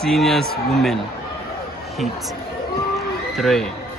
seniors women. Hit 3